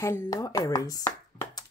Hello, Aries.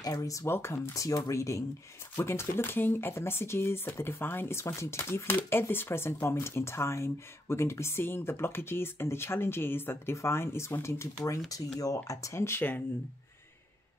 Aries, welcome to your reading. We're going to be looking at the messages that the divine is wanting to give you at this present moment in time. We're going to be seeing the blockages and the challenges that the divine is wanting to bring to your attention.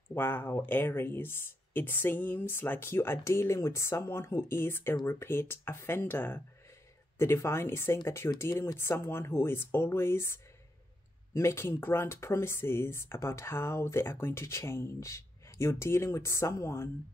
Wow, Aries. It seems like you are dealing with someone who is a repeat offender. The divine is saying that you're dealing with someone who is always making grand promises about how they are going to change. You're dealing with someone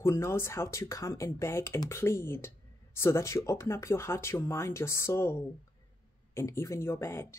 who knows how to come and beg and plead so that you open up your heart, your mind, your soul, and even your bed.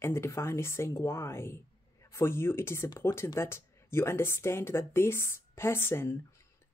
And the divine is saying, why? For you, it is important that you understand that this person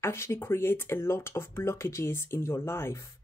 actually creates a lot of blockages in your life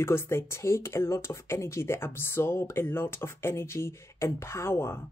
because they take a lot of energy, they absorb a lot of energy and power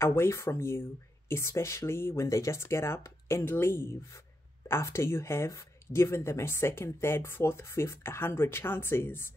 away from you, especially when they just get up and leave after you have given them a second, third, fourth, fifth, a hundred chances.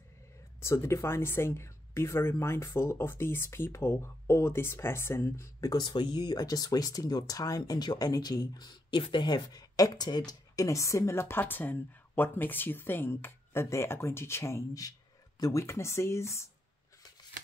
So the divine is saying, be very mindful of these people or this person because for you, you are just wasting your time and your energy. If they have acted in a similar pattern, what makes you think that they are going to change. The weaknesses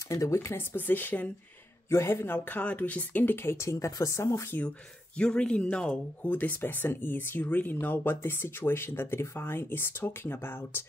in the weakness position, you're having our card, which is indicating that for some of you, you really know who this person is. You really know what this situation that the divine is talking about.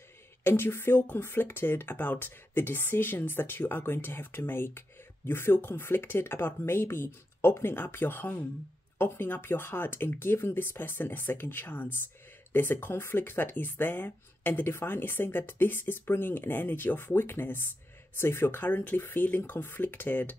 And you feel conflicted about the decisions that you are going to have to make. You feel conflicted about maybe opening up your home, opening up your heart and giving this person a second chance. There's a conflict that is there and the divine is saying that this is bringing an energy of weakness. So if you're currently feeling conflicted,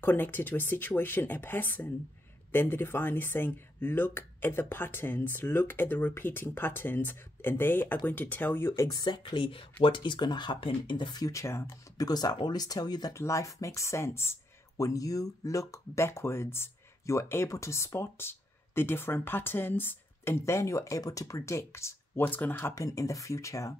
connected to a situation, a person, then the divine is saying, look at the patterns, look at the repeating patterns, and they are going to tell you exactly what is going to happen in the future. Because I always tell you that life makes sense. When you look backwards, you're able to spot the different patterns, and then you're able to predict what's going to happen in the future.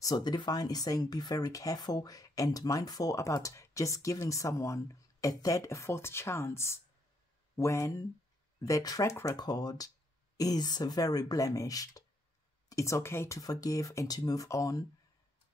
So the divine is saying be very careful and mindful about just giving someone a third, a fourth chance when their track record is very blemished. It's okay to forgive and to move on,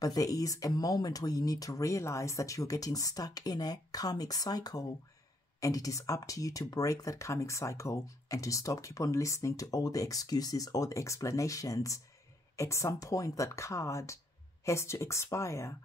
but there is a moment where you need to realize that you're getting stuck in a karmic cycle and it is up to you to break that karmic cycle and to stop keep on listening to all the excuses or the explanations at some point that card has to expire.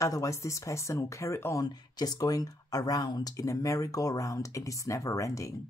Otherwise, this person will carry on just going around in a merry-go-round and it's never ending.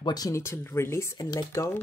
What you need to release and let go,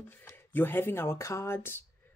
you're having our card,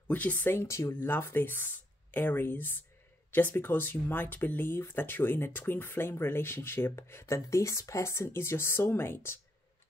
which is saying to you, love this, Aries. Just because you might believe that you're in a twin flame relationship, that this person is your soulmate,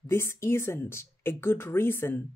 this isn't a good reason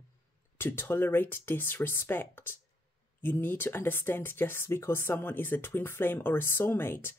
to tolerate disrespect you need to understand just because someone is a twin flame or a soulmate,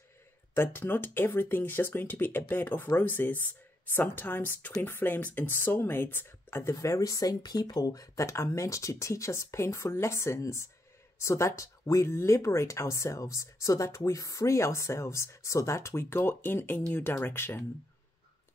that not everything is just going to be a bed of roses. Sometimes twin flames and soulmates are the very same people that are meant to teach us painful lessons so that we liberate ourselves, so that we free ourselves, so that we go in a new direction.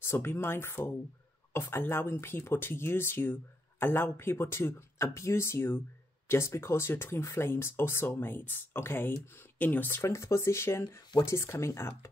So be mindful of allowing people to use you, allow people to abuse you, just because you're twin flames or soulmates, okay? In your strength position, what is coming up?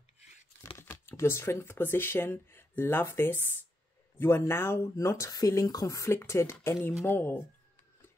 Your strength position, love this. You are now not feeling conflicted anymore.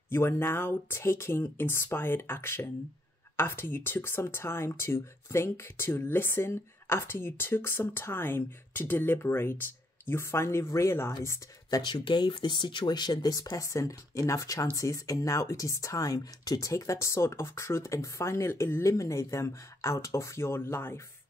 You are now taking inspired action. After you took some time to think, to listen, after you took some time to deliberate, you finally realized that you gave this situation, this person enough chances, and now it is time to take that sword of truth and finally eliminate them out of your life.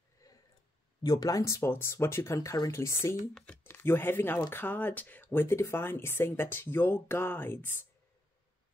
Your blind spots, what you can currently see, you're having our card where the divine is saying that your guides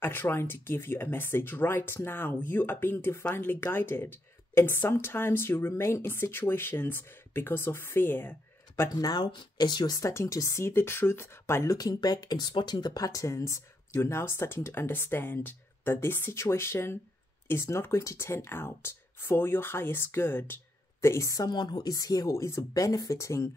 are trying to give you a message right now. You are being divinely guided. And sometimes you remain in situations because of fear, but now, as you're starting to see the truth by looking back and spotting the patterns, you're now starting to understand that this situation is not going to turn out for your highest good. There is someone who is here who is benefiting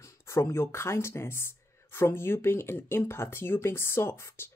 from your kindness, from you being an empath, you being soft.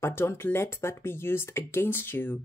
But don't let that be used against you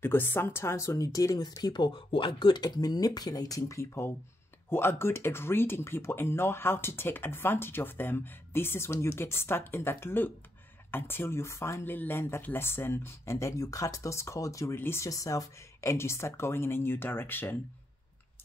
because sometimes when you're dealing with people who are good at manipulating people, who are good at reading people and know how to take advantage of them, this is when you get stuck in that loop until you finally learn that lesson and then you cut those cords, you release yourself and you start going in a new direction.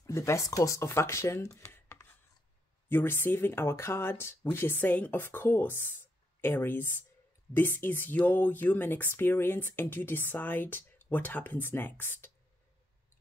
The best course of action, you're receiving our card, which is saying, of course, Aries, this is your human experience and you decide what happens next.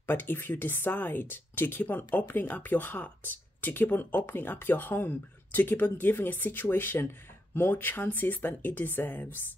But if you decide to keep on opening up your heart, to keep on opening up your home, to keep on giving a situation more chances than it deserves,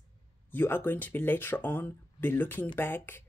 you are going to be later on be looking back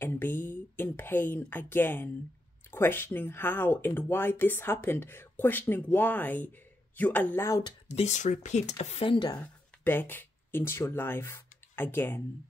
and be in pain again, questioning how and why this happened, questioning why you allowed this repeat offender back into your life again.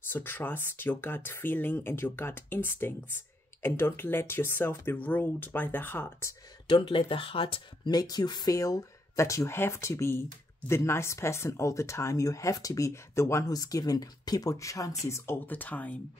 So trust your gut feeling and your gut instincts and don't let yourself be ruled by the heart. Don't let the heart make you feel that you have to be the nice person all the time. You have to be the one who's giving people chances all the time.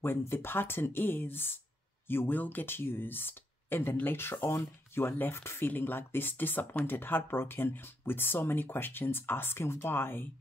When the pattern is, you will get used. And then later on, you are left feeling like this disappointed, heartbroken, with so many questions, asking why.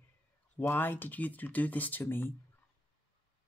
Why did you do this to me?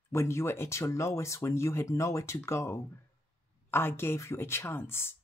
When you were at your lowest, when you had nowhere to go, I gave you a chance,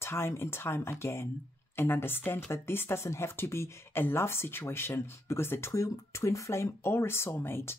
time and time again. And understand that this doesn't have to be a love situation because the twin, twin flame or a soulmate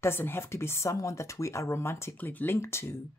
doesn't have to be someone that we are romantically linked to.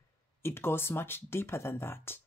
It goes much deeper than that.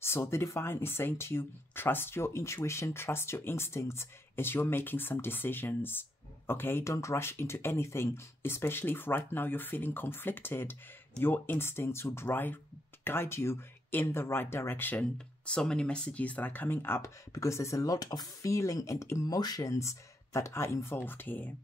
So the divine is saying to you, trust your intuition, trust your instincts as you're making some decisions okay? Don't rush into anything especially if right now you're feeling conflicted. Your instincts will drive guide you in the right direction. So many messages that are coming up because there's a lot of feeling and emotions that are involved here.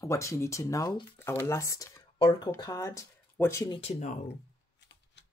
What you need to know our last oracle card what you need to know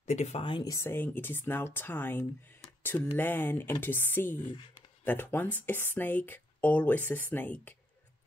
the divine is saying it is now time to learn and to see that once a snake always a snake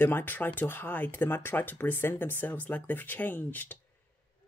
they might try to hide. They might try to present themselves like they've changed.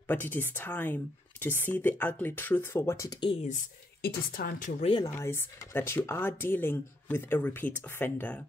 But it is time to see the ugly truth for what it is. It is time to realize that you are dealing with a repeat offender.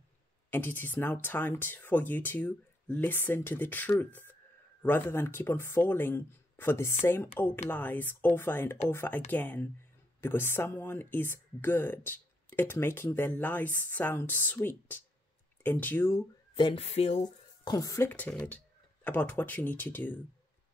And it is now time for you to listen to the truth rather than keep on falling for the same old lies over and over again because someone is good at making their lies sound sweet and you then feel conflicted about what you need to do.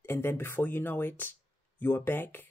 And then before you know it, you are back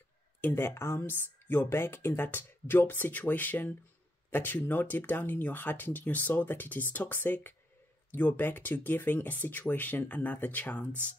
in their arms. You're back in that job situation that you know deep down in your heart and in your soul that it is toxic. You're back to giving a situation another chance.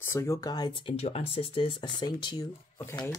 So your guides and your ancestors are saying to you, okay,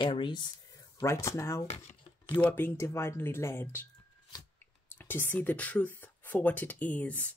Aries, right now, you are being divinely led to see the truth for what it is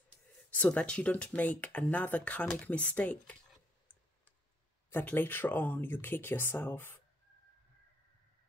so that you don't make another karmic mistake that later on you kick yourself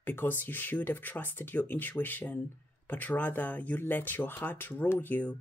because you should have trusted your intuition, but rather you let your heart rule you.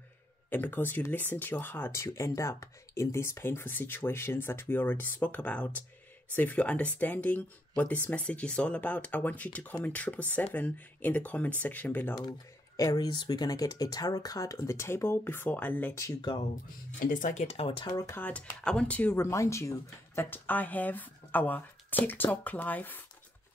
And because you listen to your heart, you end up in these painful situations that we already spoke about. So if you're understanding what this message is all about, I want you to comment triple seven in the comment section below. Aries, we're going to get a tarot card on the table before I let you go. And as I get our tarot card, I want to remind you that I have our TikTok live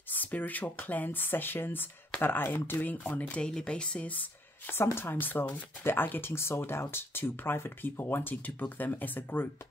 spiritual cleanse sessions that I am doing on a daily basis. Sometimes, though, they are getting sold out to private people wanting to book them as a group.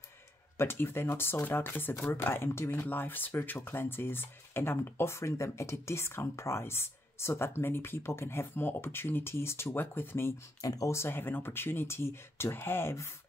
But if they're not sold out as a group, I am doing live spiritual cleanses and I'm offering them at a discount price so that many people can have more opportunities to work with me and also have an opportunity to have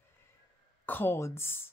cords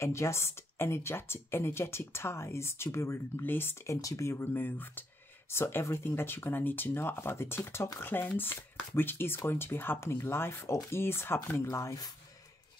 and just energetic, energetic ties to be released and to be removed. So everything that you're going to need to know about the TikTok cleanse, which is going to be happening live or is happening live,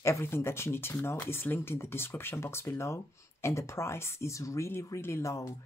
everything that you need to know is linked in the description box below. And the price is really, really low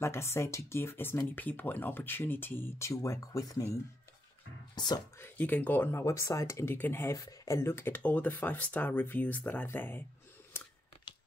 like I said, to give as many people an opportunity to work with me. So you can go on my website and you can have a look at all the five star reviews that are there.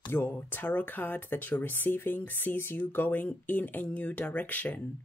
Your tarot card that you're receiving sees you going in a new direction,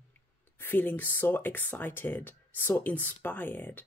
feeling so excited, so inspired,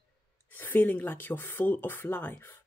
feeling like you're full of life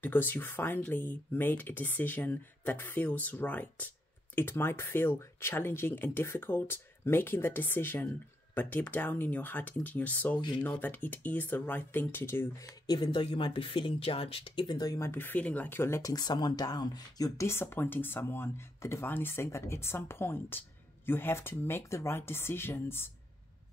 because you finally made a decision that feels right. It might feel challenging and difficult making that decision, but deep down in your heart, into your soul, you know that it is the right thing to do. Even though you might be feeling judged, even though you might be feeling like you're letting someone down, you're disappointing someone, the divine is saying that at some point, you have to make the right decisions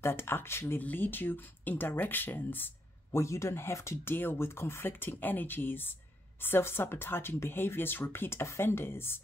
that actually lead you in directions where you don't have to deal with conflicting energies, self sabotaging behaviors, repeat offenders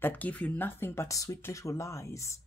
that give you nothing but sweet little lies.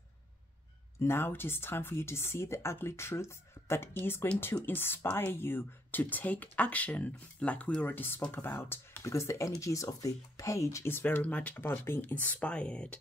Now it is time for you to see the ugly truth that is going to inspire you to take action like we already spoke about because the energies of the page is very much about being inspired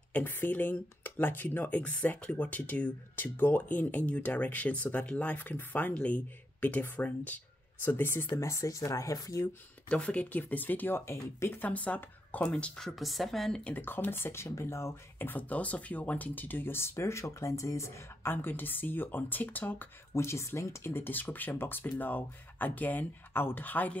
and feeling like you know exactly what to do to go in a new direction so that life can finally be different. So this is the message that I have for you. Don't forget, give this video a big thumbs up, comment triple seven in the comment section below. And for those of you wanting to do your spiritual cleanses, I'm going to see you on TikTok, which is linked in the description box below. Again, I would highly,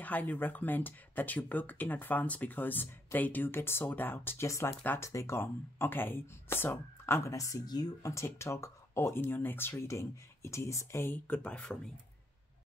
highly recommend that you book in advance because they do get sold out. Just like that, they're gone. Okay, so I'm going to see you on TikTok or in your next reading. It is a goodbye from me.